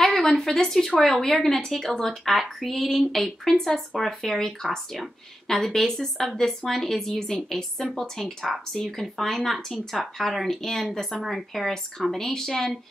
Hi everyone, for this tutorial we are going to take a look at creating a princess or a fairy costume. Now the basis of this one is using a simple tank top. So you can find that tank top pattern in the Summer in Paris combination.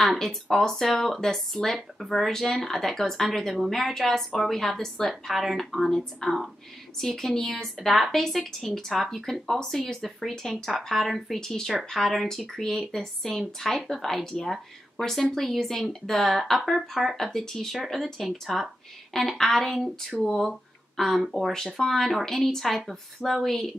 Um, it's also the slip version that goes under the Woomera dress or we have the slip pattern on its own. So you can use that basic tank top. You can also use the free tank top pattern, free t-shirt pattern to create this same type of idea we're simply using the upper part of the t-shirt or the tank top and adding tulle um, or chiffon or any type of flowy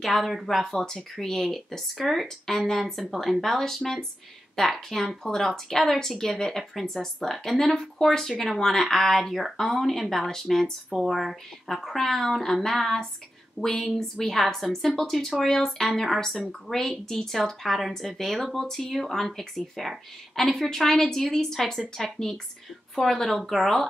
gathered ruffle to create the skirt and then simple embellishments that can pull it all together to give it a princess look. And then of course you're going to want to add your own embellishments for a crown, a mask, wings. We have some simple tutorials and there are some great detailed patterns available to you on Pixie Faire. And if you're trying to do these types of techniques for a little girl,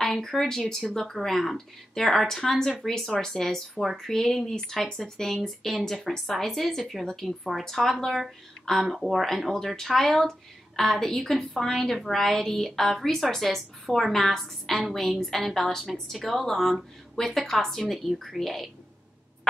I encourage you to look around. There are tons of resources for creating these types of things in different sizes if you're looking for a toddler um, or an older child. Uh, that you can find a variety of resources for masks and wings and embellishments to go along with the costume that you create.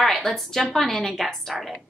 All right, let's jump on in and get started.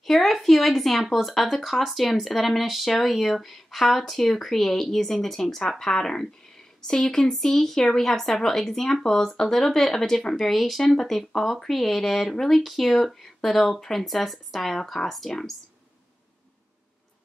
Here are a few examples of the costumes that I'm going to show you how to create using the tank top pattern. So you can see here we have several examples, a little bit of a different variation, but they've all created really cute little princess style costumes.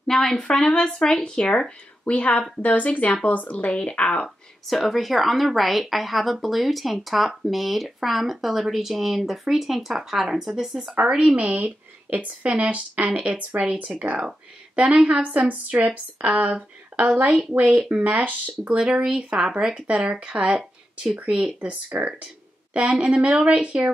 Now in front of us right here, we have those examples laid out. So over here on the right, I have a blue tank top made from the Liberty Jane, the free tank top pattern. So this is already made, it's finished, and it's ready to go. Then I have some strips of a lightweight mesh glittery fabric that are cut to create the skirt. Then in the middle right here,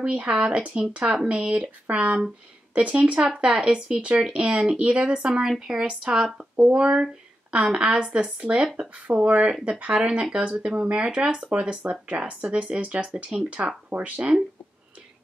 we have a tank top made from the tank top that is featured in either the Summer in Paris top or um, as the slip for the pattern that goes with the Woomera dress or the slip dress. So this is just the tank top portion.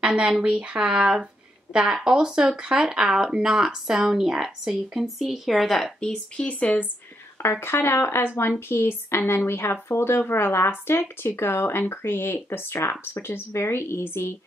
And then we have that also cut out, not sewn yet. So you can see here that these pieces are cut out as one piece and then we have fold over elastic to go and create the straps, which is very easy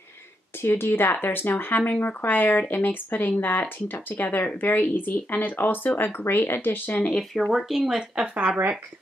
to do that. There's no hemming required. It makes putting that tank top together very easy and is also a great addition if you're working with a fabric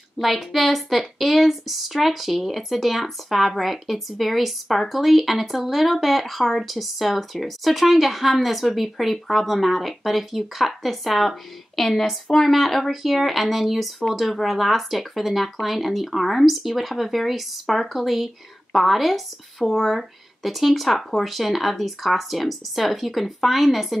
like this that is stretchy. It's a dance fabric. It's very sparkly and it's a little bit hard to sew through. So trying to hem this would be pretty problematic, but if you cut this out in this format over here and then use fold over elastic for the neckline and the arms, you would have a very sparkly bodice for the tank top portion of these costumes. So if you can find this in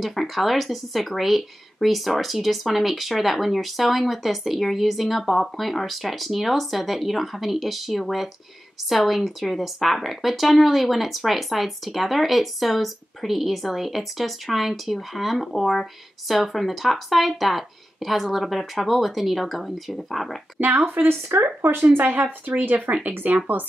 different colors, this is a great resource. You just want to make sure that when you're sewing with this that you're using a ballpoint or a stretch needle so that you don't have any issue with sewing through this fabric. But generally when it's right sides together, it sews pretty easily. It's just trying to hem or sew from the top side that it has a little bit of trouble with the needle going through the fabric. Now for the skirt portions, I have three different examples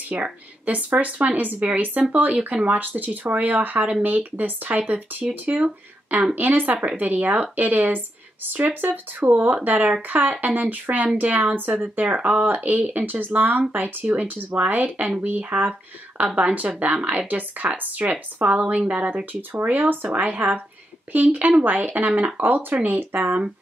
here. This first one is very simple. You can watch the tutorial how to make this type of tutu um, in a separate video. It is strips of tulle that are cut and then trimmed down so that they're all eight inches long by two inches wide and we have a bunch of them. I've just cut strips following that other tutorial. So I have pink and white and I'm going to alternate them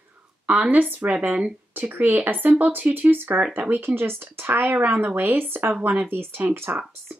on this ribbon to create a simple tutu skirt that we can just tie around the waist of one of these tank tops.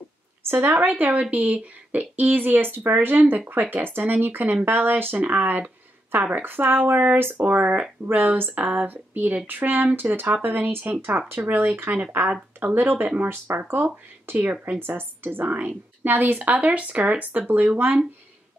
So that right there would be the easiest version, the quickest, and then you can embellish and add fabric flowers or rows of beaded trim to the top of any tank top to really kind of add a little bit more sparkle to your princess design. Now these other skirts, the blue one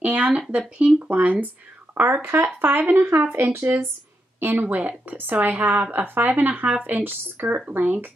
and the pink ones, are cut five and a half inches in width. So I have a five and a half inch skirt length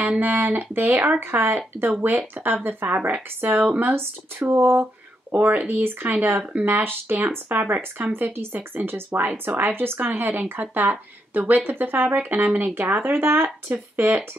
and then they are cut the width of the fabric. So most tulle or these kind of mesh dance fabrics come 56 inches wide. So I've just gone ahead and cut that the width of the fabric and I'm going to gather that to fit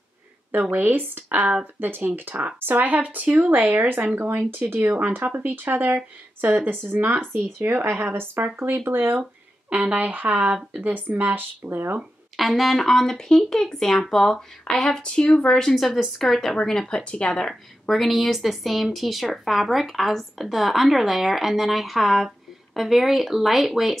the waist of the tank top. So I have two layers I'm going to do on top of each other so that this is not see-through. I have a sparkly blue and I have this mesh blue. And then on the pink example, I have two versions of the skirt that we're gonna put together. We're gonna use the same t-shirt fabric as the underlayer, and then I have a very lightweight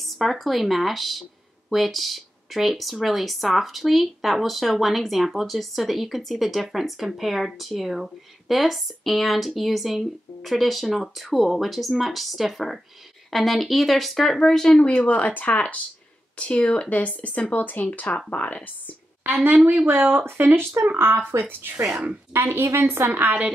sparkly mesh, which drapes really softly. That will show one example just so that you can see the difference compared to this and using traditional tulle, which is much stiffer. And then either skirt version we will attach to this simple tank top bodice. And then we will finish them off with trim and even some added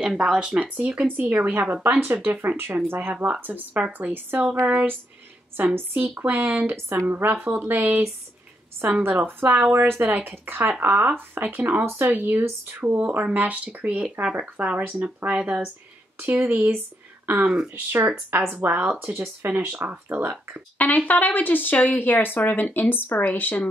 embellishment. So you can see here we have a bunch of different trims. I have lots of sparkly silvers, some sequined, some ruffled lace, some little flowers that I could cut off. I can also use tulle or mesh to create fabric flowers and apply those to these um, shirts as well to just finish off the look. And I thought I would just show you here sort of an inspiration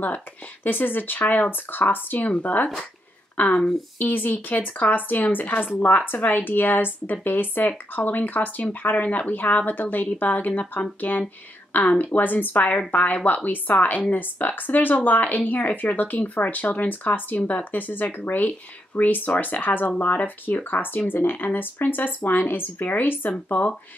look. This is a child's costume book. Um, easy kids costumes. It has lots of ideas. The basic Halloween costume pattern that we have with the ladybug and the pumpkin um, was inspired by what we saw in this book. So there's a lot in here. If you're looking for a children's costume book, this is a great resource. It has a lot of cute costumes in it. And this princess one is very simple.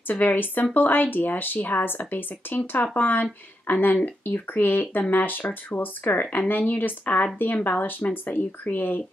It's a very simple idea. She has a basic tank top on and then you create the mesh or tulle skirt and then you just add the embellishments that you create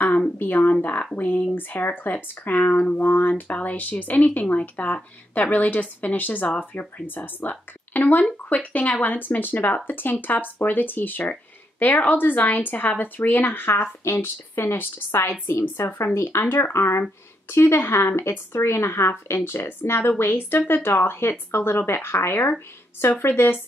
um, beyond that wings, hair clips, crown, wand, ballet shoes, anything like that, that really just finishes off your princess look. And one quick thing I wanted to mention about the tank tops or the t-shirt, they are all designed to have a three and a half inch finished side seam. So from the underarm to the hem, it's three and a half inches. Now the waist of the doll hits a little bit higher. So for this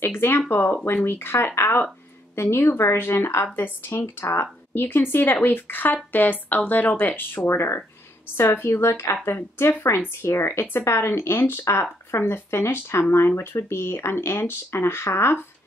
example, when we cut out the new version of this tank top, you can see that we've cut this a little bit shorter. So if you look at the difference here, it's about an inch up from the finished hemline, which would be an inch and a half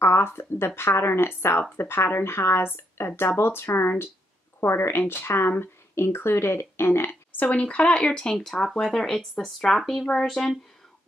off the pattern itself. The pattern has a double turned quarter inch hem included in it. So when you cut out your tank top, whether it's the strappy version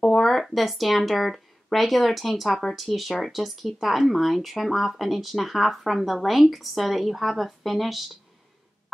or the standard regular tank top or t-shirt, just keep that in mind. Trim off an inch and a half from the length so that you have a finished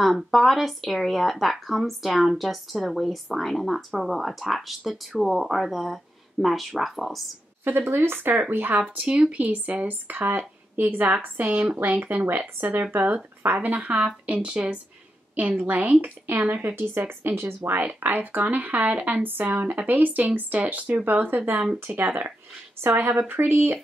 um, bodice area that comes down just to the waistline and that's where we'll attach the tulle or the mesh ruffles. For the blue skirt we have two pieces cut the exact same length and width so they're both five and a half inches in length and they're 56 inches wide. I've gone ahead and sewn a basting stitch through both of them together. So I have a pretty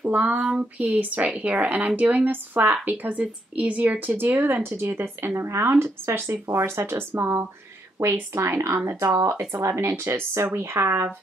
long piece right here and I'm doing this flat because it's easier to do than to do this in the round, especially for such a small waistline on the doll. It's 11 inches. So we have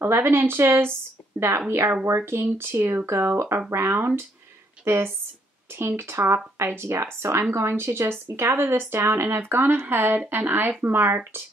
11 inches that we are working to go around this tank top idea. So I'm going to just gather this down and I've gone ahead and I've marked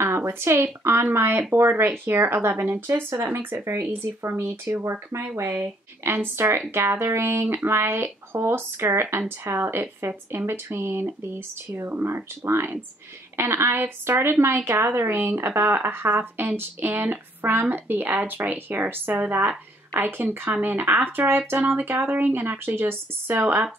uh, with tape on my board right here 11 inches so that makes it very easy for me to work my way and start gathering my whole skirt until it fits in between these two marked lines. And I've started my gathering about a half inch in from the edge right here so that I can come in after I've done all the gathering and actually just sew up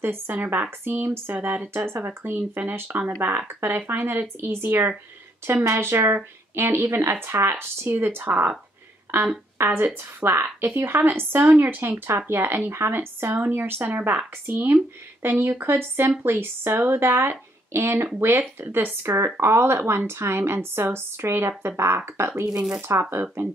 this center back seam so that it does have a clean finish on the back. But I find that it's easier to measure and even attach to the top um, as it's flat. If you haven't sewn your tank top yet and you haven't sewn your center back seam, then you could simply sew that in with the skirt all at one time and sew straight up the back, but leaving the top open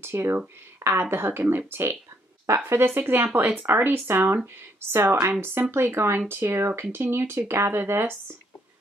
to add the hook and loop tape. But for this example, it's already sewn, so I'm simply going to continue to gather this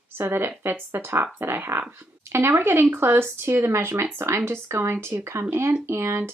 so that it fits the top that I have. And now we're getting close to the measurement, so I'm just going to come in and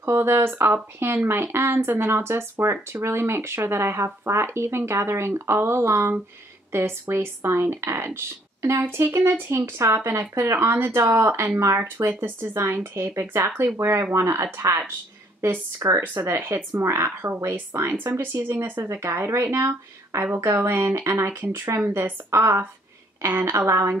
pull those. I'll pin my ends and then I'll just work to really make sure that I have flat, even gathering all along this waistline edge. Now I've taken the tank top and I've put it on the doll and marked with this design tape exactly where I want to attach this skirt so that it hits more at her waistline. So I'm just using this as a guide right now. I will go in and I can trim this off and allowing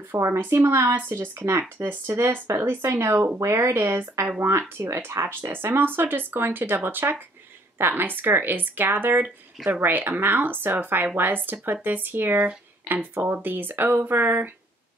for my seam allowance to just connect this to this, but at least I know where it is I want to attach this. I'm also just going to double check that my skirt is gathered the right amount. So if I was to put this here and fold these over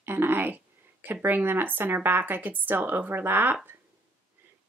and I could bring them at center back. I could still overlap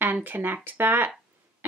and connect that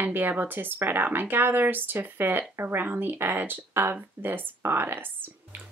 and be able to spread out my gathers to fit around the edge of this bodice.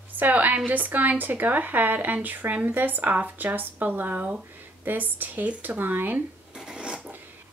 So I'm just going to go ahead and trim this off just below this taped line.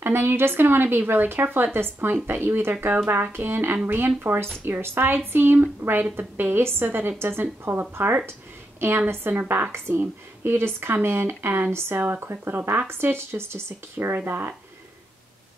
And then you're just gonna wanna be really careful at this point that you either go back in and reinforce your side seam right at the base so that it doesn't pull apart and the center back seam. You just come in and sew a quick little back stitch just to secure that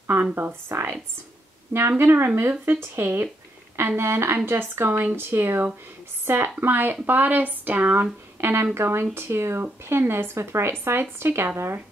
on both sides. Now I'm going to remove the tape and then I'm just going to set my bodice down and I'm going to pin this with right sides together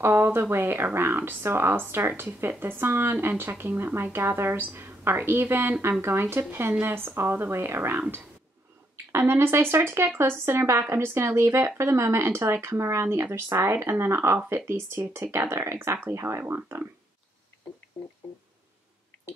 all the way around. So I'll start to fit this on and checking that my gathers are even. I'm going to pin this all the way around. And then as I start to get close to center back, I'm just gonna leave it for the moment until I come around the other side and then I'll fit these two together exactly how I want them.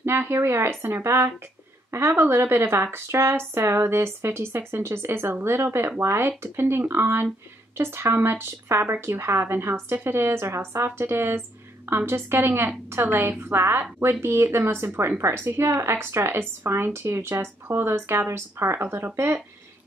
Now here we are at center back. I have a little bit of extra, so this 56 inches is a little bit wide depending on just how much fabric you have and how stiff it is or how soft it is. Um, just getting it to lay flat would be the most important part. So if you have extra, it's fine to just pull those gathers apart a little bit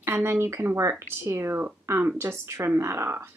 and then you can work to um, just trim that off.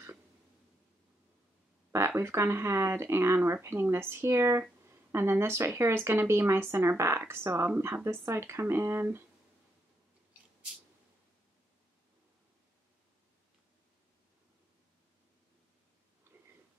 But we've gone ahead and we're pinning this here and then this right here is going to be my center back. So I'll have this side come in.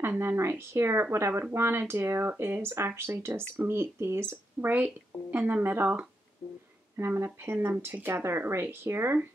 And then right here, what I would want to do is actually just meet these right in the middle. And I'm going to pin them together right here.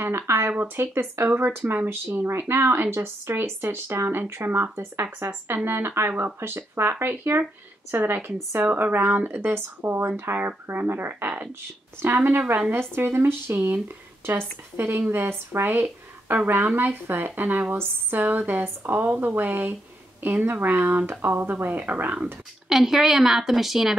And I will take this over to my machine right now and just straight stitch down and trim off this excess. And then I will push it flat right here so that I can sew around this whole entire perimeter edge. So now I'm gonna run this through the machine, just fitting this right around my foot and I will sew this all the way in the round all the way around. And here I am at the machine. I've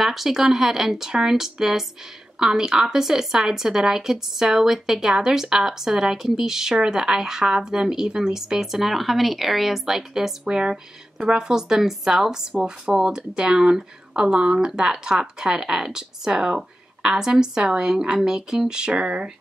actually gone ahead and turned this on the opposite side so that I could sew with the gathers up so that I can be sure that I have them evenly spaced and I don't have any areas like this where the ruffles themselves will fold down along that top cut edge. So as I'm sewing, I'm making sure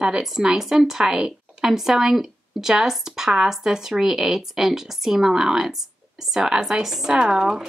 that it's nice and tight. I'm sewing just past the 3 8 inch seam allowance. So as I sew,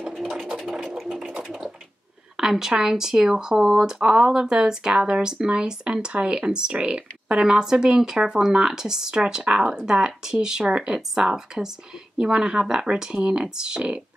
I'm trying to hold all of those gathers nice and tight and straight. But I'm also being careful not to stretch out that t-shirt itself because you want to have that retain its shape.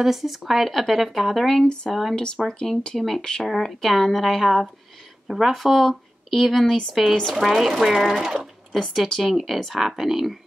So this is quite a bit of gathering, so I'm just working to make sure, again, that I have the ruffle evenly spaced right where the stitching is happening.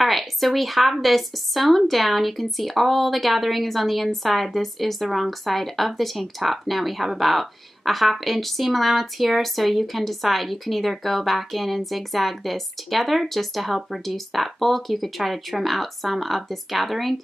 All right, so we have this sewn down. You can see all the gathering is on the inside. This is the wrong side of the tank top. Now we have about a half inch seam allowance here, so you can decide. You can either go back in and zigzag this together just to help reduce that bulk. You could try to trim out some of this gathering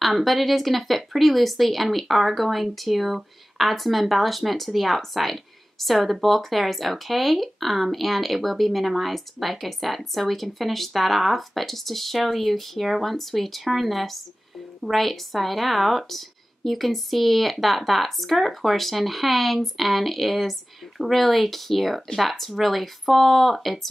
um, but it is going to fit pretty loosely and we are going to add some embellishment to the outside. So the bulk there is okay um, and it will be minimized like I said. So we can finish that off, but just to show you here, once we turn this right side out, you can see that that skirt portion hangs and is really cute. That's really full, it's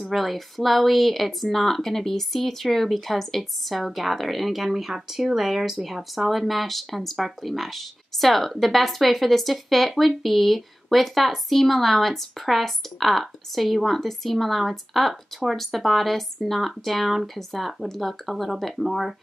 really flowy, it's not gonna be see-through because it's so gathered. And again, we have two layers. We have solid mesh and sparkly mesh. So the best way for this to fit would be with that seam allowance pressed up. So you want the seam allowance up towards the bodice, not down because that would look a little bit more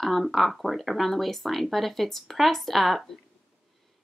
um, awkward around the waistline. But if it's pressed up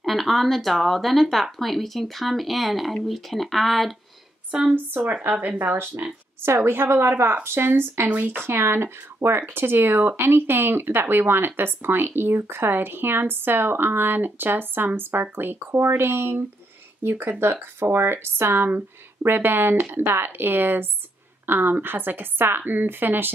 and on the doll, then at that point we can come in and we can add some sort of embellishment. So we have a lot of options and we can work to do anything that we want at this point. You could hand sew on just some sparkly cording. You could look for some ribbon that is um, has like a satin finish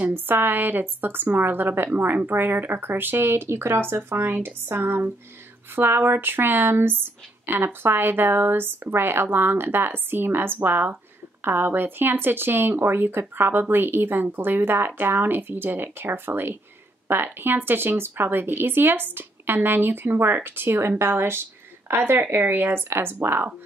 inside. It looks more a little bit more embroidered or crocheted. You could also find some flower trims and apply those right along that seam as well uh, with hand stitching or you could probably even glue that down if you did it carefully. But hand stitching is probably the easiest and then you can work to embellish other areas as well.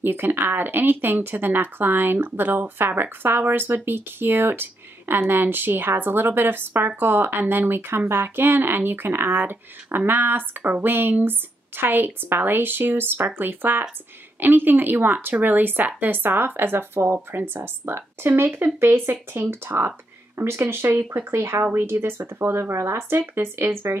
You can add anything to the neckline. Little fabric flowers would be cute. And then she has a little bit of sparkle and then we come back in and you can add a mask or wings, tights, ballet shoes, sparkly flats, anything that you want to really set this off as a full princess look. To make the basic tank top, I'm just going to show you quickly how we do this with the fold over elastic. This is very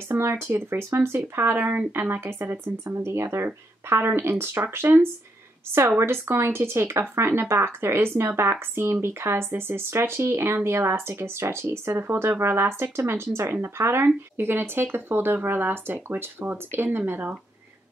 similar to the free swimsuit pattern and like I said it's in some of the other pattern instructions. So we're just going to take a front and a back. There is no back seam because this is stretchy and the elastic is stretchy. So the fold over elastic dimensions are in the pattern. You're going to take the fold over elastic which folds in the middle.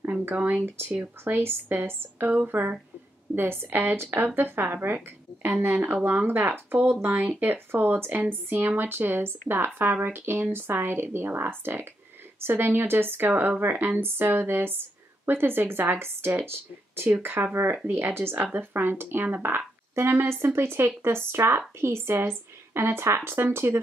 I'm going to place this over this edge of the fabric and then along that fold line it folds and sandwiches that fabric inside the elastic. So then you'll just go over and sew this with a zigzag stitch to cover the edges of the front and the back. Then I'm going to simply take the strap pieces and attach them to the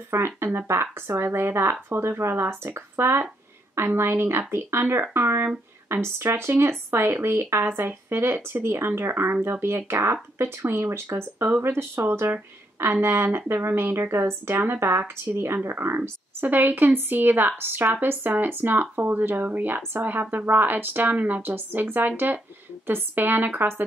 front and the back. So I lay that fold over elastic flat. I'm lining up the underarm. I'm stretching it slightly as I fit it to the underarm. There'll be a gap between which goes over the shoulder and then the remainder goes down the back to the underarms. So there you can see that strap is sewn, it's not folded over yet. So I have the raw edge down and I've just zigzagged it. The span across the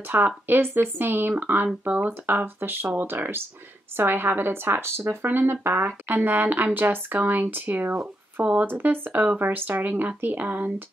top is the same on both of the shoulders. So I have it attached to the front and the back and then I'm just going to fold this over starting at the end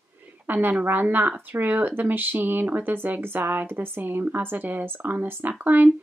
and then run that through the machine with a zigzag the same as it is on this neckline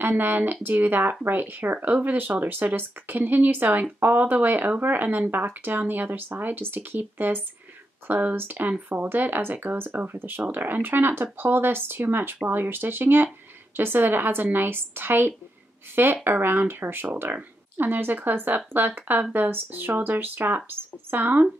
and then do that right here over the shoulder. So just continue sewing all the way over and then back down the other side just to keep this closed and folded as it goes over the shoulder. And try not to pull this too much while you're stitching it, just so that it has a nice tight fit around her shoulder. And there's a close-up look of those shoulder straps sewn.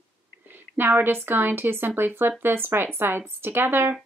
Now we're just going to simply flip this right sides together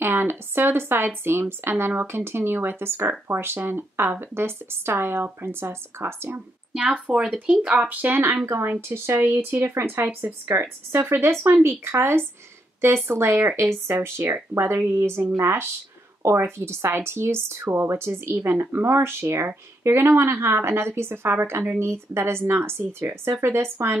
and sew the side seams and then we'll continue with the skirt portion of this style princess costume. Now for the pink option, I'm going to show you two different types of skirts. So for this one, because this layer is so sheer, whether you're using mesh or if you decide to use tulle, which is even more sheer, you're gonna wanna have another piece of fabric underneath that is not see-through. So for this one,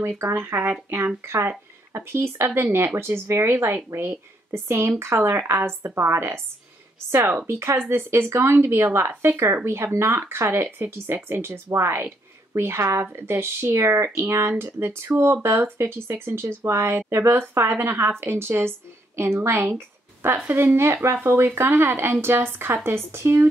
we've gone ahead and cut a piece of the knit, which is very lightweight, the same color as the bodice. So because this is going to be a lot thicker, we have not cut it 56 inches wide. We have the sheer and the tulle both 56 inches wide. They're both five and a half inches in length. But for the knit ruffle, we've gone ahead and just cut this two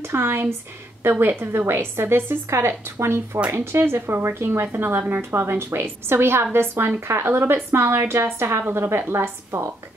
times the width of the waist. So this is cut at 24 inches if we're working with an 11 or 12 inch waist. So we have this one cut a little bit smaller just to have a little bit less bulk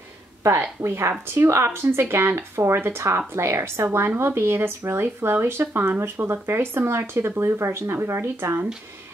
but we have two options again for the top layer. So one will be this really flowy chiffon, which will look very similar to the blue version that we've already done.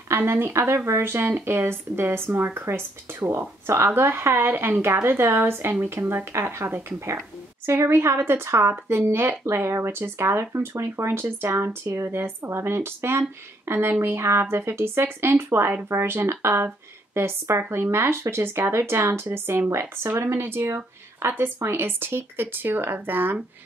And then the other version is this more crisp tulle. So I'll go ahead and gather those and we can look at how they compare. So here we have at the top the knit layer, which is gathered from 24 inches down to this 11 inch span. And then we have the 56 inch wide version of this sparkly mesh, which is gathered down to the same width. So what I'm gonna do at this point is take the two of them,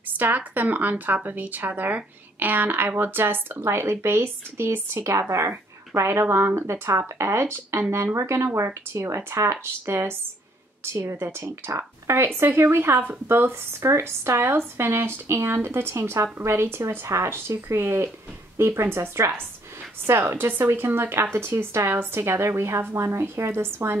stack them on top of each other, and I will just lightly baste these together right along the top edge, and then we're gonna work to attach this to the tank top. All right, so here we have both skirt styles finished and the tank top ready to attach to create the princess dress. So just so we can look at the two styles together, we have one right here. This one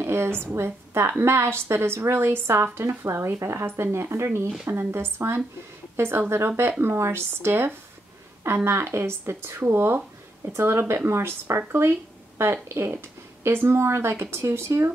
is with that mesh that is really soft and flowy, but it has the knit underneath. And then this one is a little bit more stiff and that is the tulle. It's a little bit more sparkly, but it is more like a tutu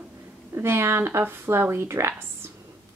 than a flowy dress.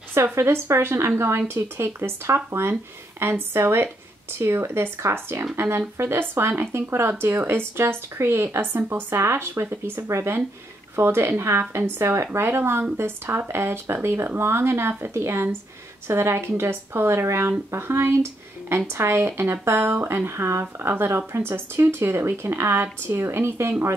So for this version, I'm going to take this top one and sew it to this costume. And then for this one, I think what I'll do is just create a simple sash with a piece of ribbon, fold it in half and sew it right along this top edge, but leave it long enough at the ends so that I can just pull it around behind and tie it in a bow and have a little princess tutu that we can add to anything or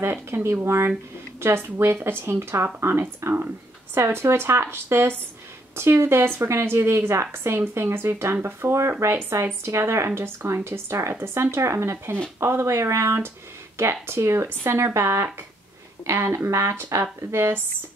that can be worn just with a tank top on its own. So to attach this to this, we're going to do the exact same thing as we've done before. Right sides together, I'm just going to start at the center. I'm going to pin it all the way around, get to center back, and match up this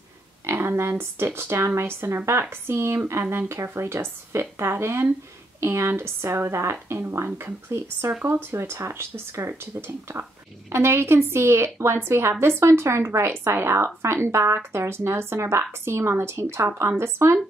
and then stitch down my center back seam and then carefully just fit that in and sew that in one complete circle to attach the skirt to the tank top. And there you can see once we have this one turned right side out, front and back, there's no center back seam on the tank top on this one.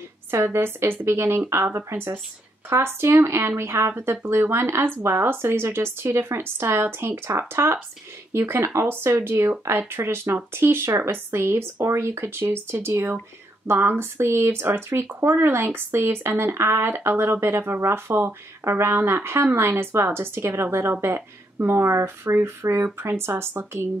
So this is the beginning of a princess costume and we have the blue one as well. So these are just two different style tank top tops. You can also do a traditional t-shirt with sleeves or you could choose to do long sleeves or three quarter length sleeves and then add a little bit of a ruffle around that hemline as well just to give it a little bit more frou-frou princess looking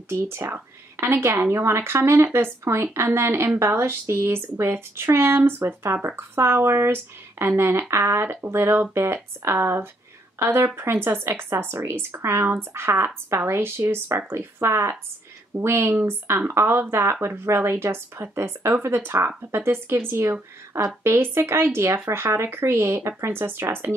detail. And again, you'll want to come in at this point and then embellish these with trims, with fabric flowers, and then add little bits of other princess accessories, crowns, hats, ballet shoes, sparkly flats, wings, um, all of that would really just put this over the top. But this gives you a basic idea for how to create a princess dress. And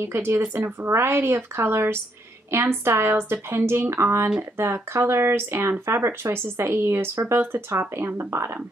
you could do this in a variety of colors and styles depending on the colors and fabric choices that you use for both the top and the bottom.